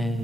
Eh.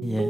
Yeah.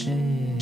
Hey.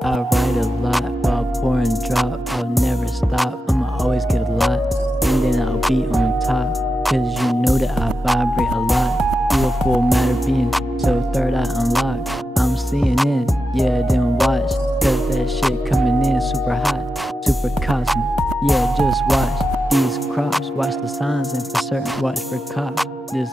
I write a lot while pouring drop. I'll never stop. I'ma always get a lot. And then I'll be on top. Cause you know that I vibrate a lot. You a full matter being, so third eye unlocked. I'm seeing in, yeah, then watch. Cause that shit coming in super hot, super cosmic. Yeah, just watch these crops, watch the signs, and for certain, watch for cops. This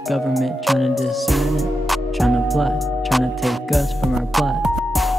government trying to discern it, trying to plot, trying to take us from our plot.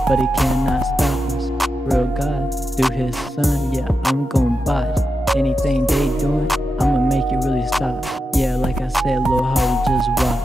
But it cannot stop us. Real God, through his son, yeah, I'm gon' botch. Anything they doing, I'ma make it really stop. Yeah, like I said, little hoe, just watch.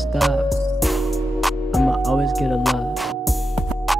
Stop. I'ma always get a lot,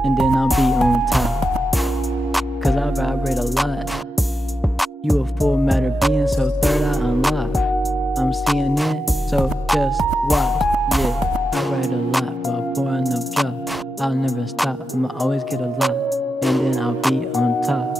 and then I'll be on top. Cause I vibrate a lot. You a full matter being, so third eye unlock. I'm seeing it, so just watch. Yeah, I write a lot while pouring up drop. I'll never stop, I'ma always get a lot, and then I'll be on top.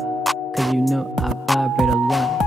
Cause you know I vibrate a lot.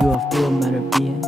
You a full matter being,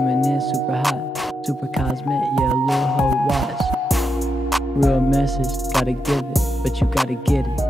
coming in super hot, super cosmic, yeah, little hoe watch. Real message, gotta give it, but you gotta get it.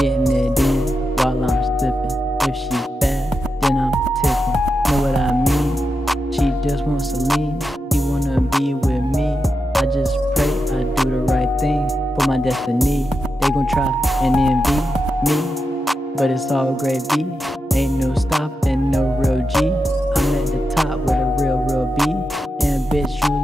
Getting it in while I'm slipping. If she bad, then I'm tipping. Know what I mean? She just wants to lean, she wanna be with me. I just pray I do the right thing for my destiny. They gon' try and envy me, but it's all gravy. Ain't no stopping, no real G.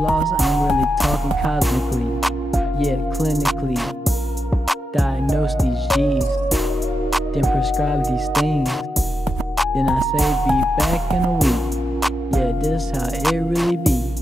you lost, I'm really talking cosmically. Yeah, clinically. Diagnose these G's, then prescribe these things. Then I say be back in a week. Yeah, this how it really be.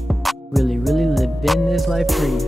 Really, really living this life free.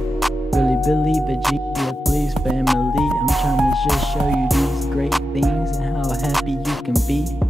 Really believe it, G. Yeah, please, family. I'm trying to just show you these great things and how happy you can be.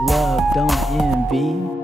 love, don't envy.